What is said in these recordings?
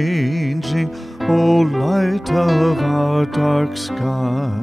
unchanging, O light of our dark sky.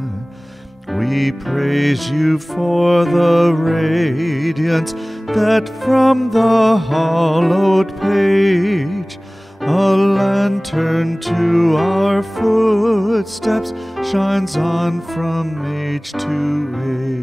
We praise you for the radiance that from the hollowed page, a lantern to our footsteps, shines on from age to age.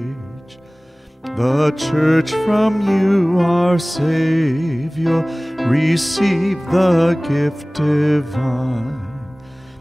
The church from you, our Savior, receive the gift divine.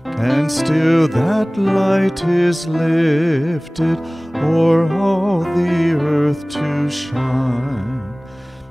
And still that light is lifted o'er all the earth to shine.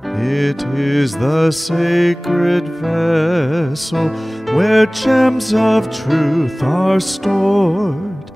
It is the sacred vessel where gems of truth are stored.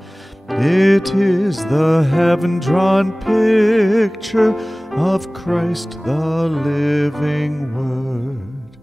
It is the heaven drawn picture of Christ the living Word.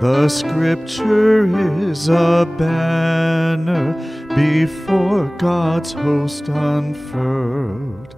The scripture is a banner before God's host unfurled.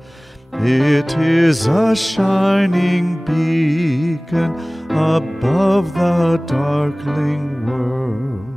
It is a shining beacon above the darkling world.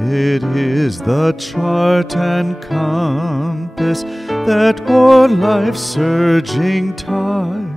It is the chart and compass that o'er life's surging tide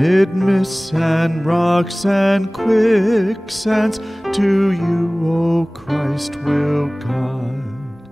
Mid mists and rocks and quicksands, to you, O Christ, will guide.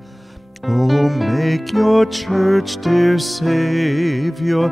Oh, make your church, dear Savior,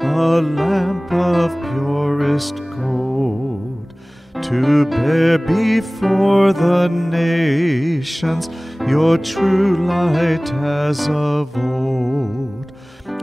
a lamp of purest gold, to bear before the nations your true light as of old.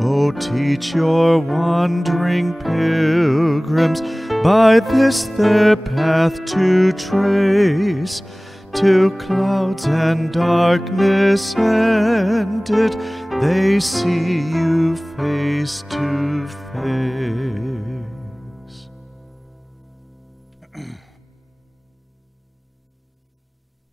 Oh, teach your wandering pilgrims by this their path to trace, till clouds and darkness ended, they see you face to face.